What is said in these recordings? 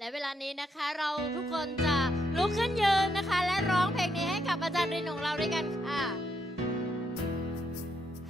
และเวลานี้นะคะเราทุกคนจะลุกขึ้นยืนนะคะ และร้องเพลงนี้ให้กับอาจารย์รินของเราด้วยกันค่ะ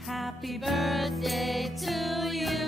Happy birthday to you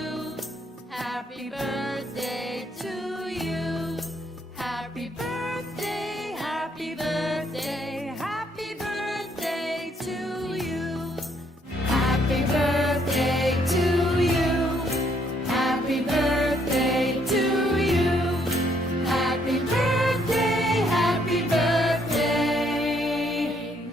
Happy birthday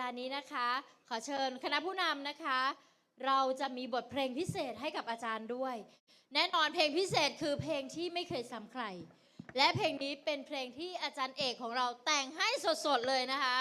ลานี้นะคะ ขอเชิญคณะผู้นำนะคะ เราจะมีบทเพลงพิเศษให้กับอาจารย์ด้วย แน่นอนเพลงพิเศษคือเพลงที่ไม่เคยซ้ำใคร และเพลงนี้เป็นเพลงที่อาจารย์เอกของเราแต่งให้สดๆเลยนะคะ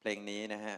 เพลงนี้นะฮะ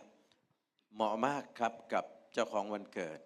เหมาะมากครับกับเจ้าของวันเกิด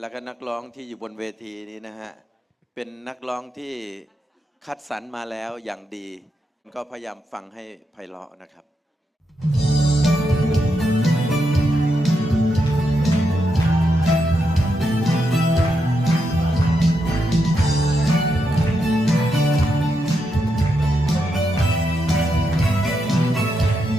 แล้วก็นักร้องที่อยู่บนเวทีนี้นะฮะเป็นนักร้องที่คัดสรรมาแล้วอย่างดี ก็พยายามฟังให้ไพเราะนะครับ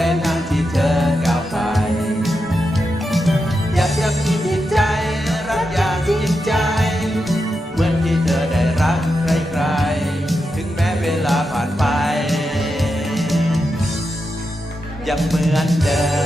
ในทางที่เธอก้าวไป อยากจะมีจิตใจรักอย่างจริงใจ เหมือนที่เธอได้รักใครๆ ถึงแม้เวลาผ่านไป ยังเหมือนเดิม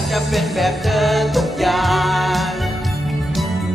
ากจะเป็นแบบเธอทุกอย่าง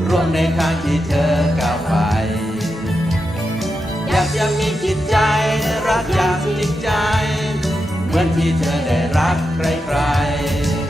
ร่วมในทางที่เธอก้าวไป อยากจะมีจิตใจ รักอย่างจริงใจ เหมือนที่เธอได้รักใคร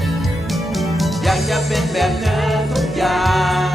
ๆ อยากจะเป็นแบบเธอทุกอย่าง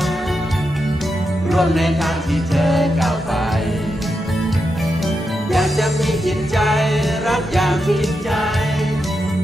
ร่วมในทางที่เธอก้าวไป อยากจะมีจิตใจรักอย่างจริงใจ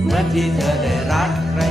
เหมือนที่เธอได้รักใคร